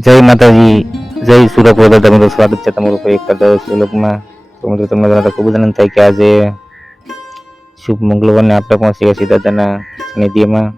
જય માતાજી, જય સુરપુર તમારું સ્વાગત છે તમારું કોઈ એક લોકમાં. તો મિત્રો, તમને જણાવતા ખૂબ જ આનંદ થાય કે આજે શુભ મંગળવારને આપણે પહોંચી ગયા દાદાના સાનિધ્યમાં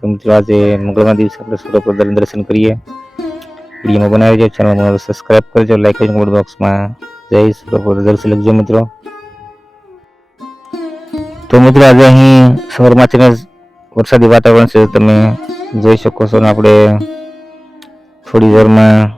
તો મિત્રો, આજે મંગળવાર દિવસે આપણે સુરપુર દર્શન કરીએ. વિડીયોમાં બનાવી છે ચેનલમાં સબસ્ક્રાઇબ કરજો લાઈક કરજો કમેન્ટ બોક્સમાં જય સુરપુર દર્શન લખજો મિત્રો. તો મિત્રો, આજે અહીં સવારમાં છે વરસાદી વાતાવરણ છે તમે જોઈ શકો છો ને આપણે થોડી વારમાં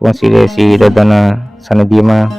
પહોંચી રહ્યા છીએ દાદાના સાનિધ્યમાં.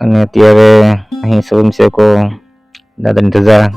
અને અત્યારે અહીં સ્વયંસેવકો દાદાની ધજા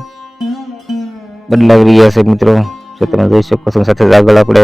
બદલાવી રહ્યા છે મિત્રો. જો તમે જોઈ શકો છો સાથે આગળ આપણે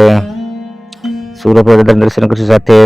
સુરપુર દાદાના દર્શન કરશું સાથે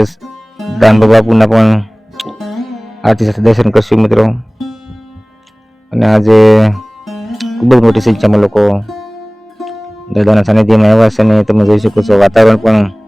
દાંડો બાપુના પણ આરતી સાથે દર્શન કરશું મિત્રો. અને આજે ખૂબ જ મોટી સંખ્યામાં લોકો દાદાના સાનિધ્યમાં આવ્યા છે અને તમે જોઈ શકો છો વાતાવરણ પણ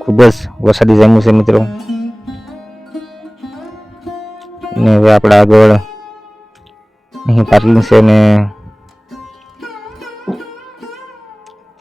ખૂબ જ વરસાદી જામ્યું છે મિત્રો. ને હવે આપણે આગળ અહીં પાટલી છે ને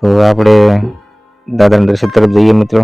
તો આપણે દાદાના દર્શન તરફ જઈએ મિત્રો.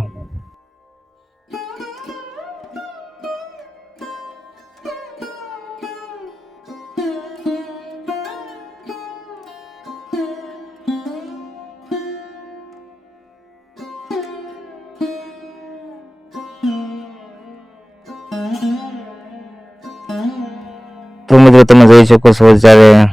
મિત્રો, તમે જોઈ શકો છો જ્યારે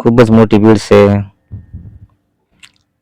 ખૂબ જ મોટી ભીડ છે.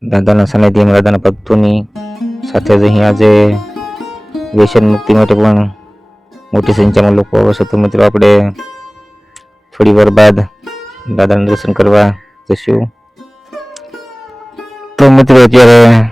દાદાના સાનિધ્યમાં, દાદાના ભક્તોની સાથે જ અહીં આજે વ્યસન મુક્તિ માટે પણ મોટી સંખ્યામાં લોકો આવે છે. તો મિત્રો, આપણે થોડી વાર બાદ દાદાનું દર્શન કરવા જશું તો મિત્રો, અત્યારે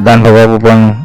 દાનભા બાબુ પણ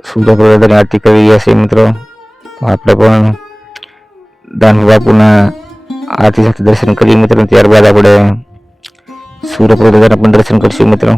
સૂર્ય દાદાની આરતી કરી રહ્યા છે મિત્રો. આપણે પણ દાન બાપુના આરતી સાથે દર્શન કરીએ મિત્રો. ત્યારબાદ આપણે સૂર્યપુર દાદાના પણ દર્શન કરીશું મિત્રો.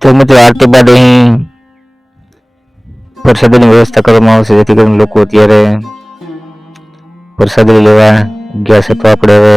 તો મિત્રો આરતી બાદ અહીં પ્રસાદની વ્યવસ્થા કરવામાં આવશે. જેથી કરીને લોકો અત્યારે પ્રસાદી લેવા ગયા છે. આપણે હવે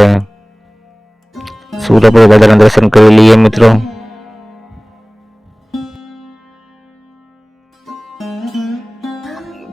સૂર્યપુર દાદાના દર્શન કરી લઈએ મિત્રો.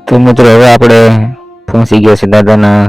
તો મિત્રો, હવે આપણે પહોંચી ગયા છીએ દાદાના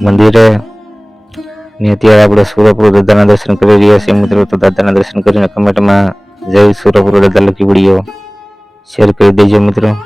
મંદિરે. ને અત્યારે આપણે સુરપુર દાદાના દર્શન કરી રહ્યા છીએ મિત્રો. તો દાદાના દર્શન કરીને કમેન્ટમાં જય સુરપુર દાદા લખી પડ્યો. શેર કરી દેજો મિત્રો.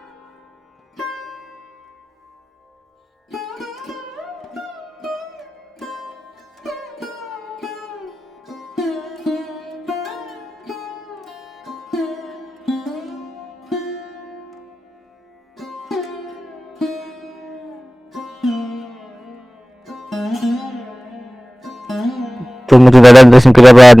તો મિત્રો દાદાના દર્શન કર્યા બાદ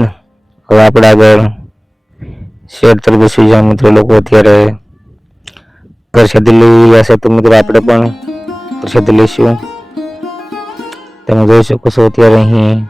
હવે આપણે આગળ શેર તરફ બેસી મિત્રો લોકો અત્યારે. પ્રસાદી લઈ રહ્યા તો મિત્રો આપણે પણ પ્રસાદી લઈશું. તમે જોઈ શકો છો અત્યારે અહીં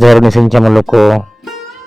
હજારોની સંખ્યામાં લોકો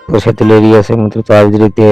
પ્રસાદી લઈ રહ્યા છે મિત્રો. તો આવી જ રીતે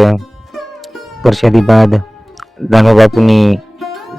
પ્રસાદી બાદ દાનવા બાપુની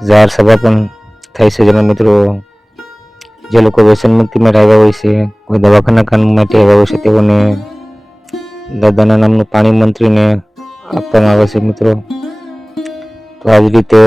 જાહેર સભા પણ થઈ છે જેમાં મિત્રો જે લોકો વ્યસન મુક્તિ માટે આવ્યા હોય છે, કોઈ દવાખાના કામ માટે આવ્યા હોય છે, તેઓને દાદાના નામનું પાણી મંત્રીને આપવામાં આવે છે, મિત્રો. તો આ રીતે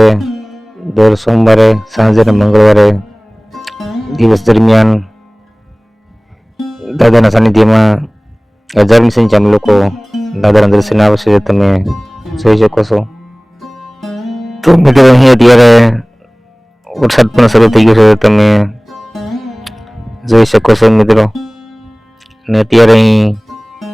દર સોમવારે, સાંજે અને મંગળવારે દિવસ દરમિયાન દાદાના સાનિધ્યમાં હજારની સંખ્યામાં લોકો દાદાના દર્શન આવે છે તમે જોઈ શકો છો. તો મિત્રો, અહીં અત્યારે વરસાદ પણ શરૂ થઈ ગયો છે, તમે જોઈ શકો છો મિત્રો. અને અત્યારે અહીં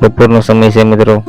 બપોરનો સમય છે મિત્રો.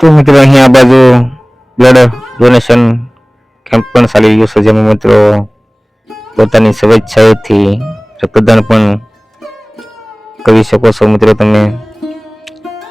તો મિત્રો અહીં આ બાજુ બ્લડ ડોનેશન કેમ્પ પણ ચાલી રહ્યો છે. જેમાં મિત્રો પોતાની સ્વેચ્છાએથી રક્તદાન પણ કરી શકો છો મિત્રો તમે.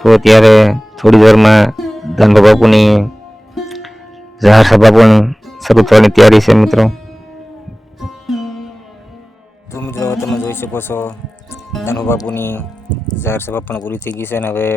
તો ત્યારે થોડી વારમાં દાનભા બાપુની જાહેર સભા પણ શરૂ થવાની તૈયારી છે મિત્રો. તો મિત્રો તમે જોઈ શકો છો દાનુ બાપુની જાહેર સભા પણ પૂરી થઈ ગઈ છે અને હવે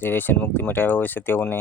જે વ્યસન મુક્તિ માટે આવ્યા હોય છે તેઓને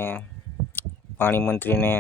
પાણી મંત્રીને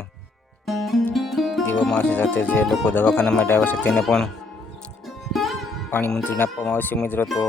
દેવામાં આવશે સાથે જે લોકો દવાખાના માટે આવ્યા છે તેને પણ પાણી મંત્રીને આપવામાં આવશે મિત્રો, તો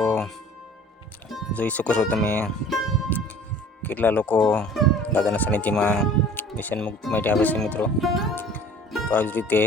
જોઈ શકો છો તમે કેટલા લોકો દાદાના સાનિધ્યમાં વ્યસન મુક્તિ માટે આવે છે મિત્રો. તો આવી જ રીતે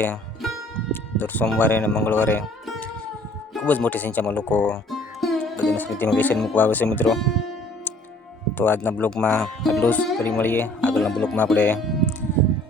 દર સોમવારે અને મંગળવારે ખૂબ જ મોટી સંખ્યામાં લોકો દાદાના સાનિધ્યમાં વ્યસન મૂકવા આવે છે મિત્રો. તો આજના બ્લોગમાં આટલું જ. ફરી મળીએ. આગળના બ્લોગમાં આપણે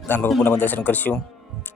દાન બાપુના દર્શન કરીશું.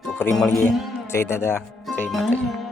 તો ફરી મળીએ. જય દાદા, જય માતાજી.